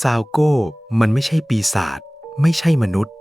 ซาวโก้มันไม่ใช่ปีศาจไม่ใช่มนุษย์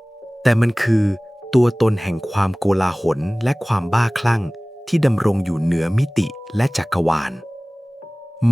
แต่มันคือตัวตนแห่งความโกลาหลและความบ้าคลั่งที่ดำรงอยู่เหนือมิติและจักรวาล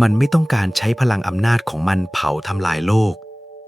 มันไม่ต้องการใช้พลังอำนาจของมันเผาทำลายโลก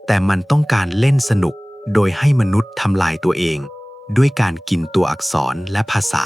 แต่มันต้องการเล่นสนุกโดยให้มนุษย์ทำลายตัวเอง ด้วยการกินตัวอักษรและภาษา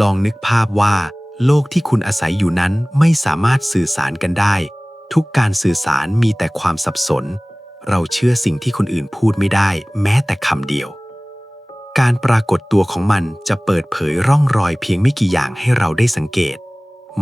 ลองนึกภาพว่า โลกที่คุณอาศัยอยู่นั้นไม่สามารถสื่อสารกันได้ ทุกการสื่อสารมีแต่ความสับสน เราเชื่อสิ่งที่คนอื่นพูดไม่ได้ แม้แต่คำเดียว การปรากฏตัวของมันจะเปิดเผยร่องรอยเพียงไม่กี่อย่างให้เราได้สังเกต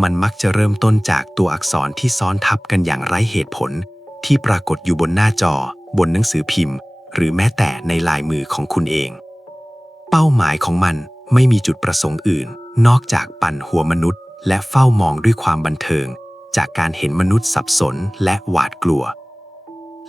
มันมักจะเริ่มต้นจากตัวอักษรที่ซ้อนทับกันอย่างไร้เหตุผล ที่ปรากฏอยู่บนหน้าจอ บนหนังสือพิมพ์ หรือแม้แต่ในลายมือของคุณเอง เป้าหมายของมันไม่มีจุดประสงค์อื่น นอกจากปั่นหัวมนุษย์ และเฝ้ามองด้วยความบันเทิง จากการเห็นมนุษย์สับสนและหวาดกลัว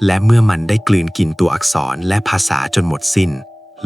และเมื่อมันได้กลืนกินตัวอักษรและภาษาจนหมดสิ้น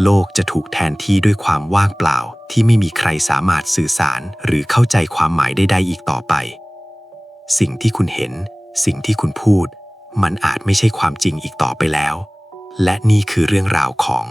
โลกจะถูกแทนที่ด้วยความว่างเปล่า ที่ไม่มีใครสามารถสื่อสารหรือเข้าใจความหมายใดๆอีกต่อไป สิ่งที่คุณเห็น สิ่งที่คุณพูด มันอาจไม่ใช่ความจริงอีกต่อไปแล้ว และนี่คือเรื่องราวของ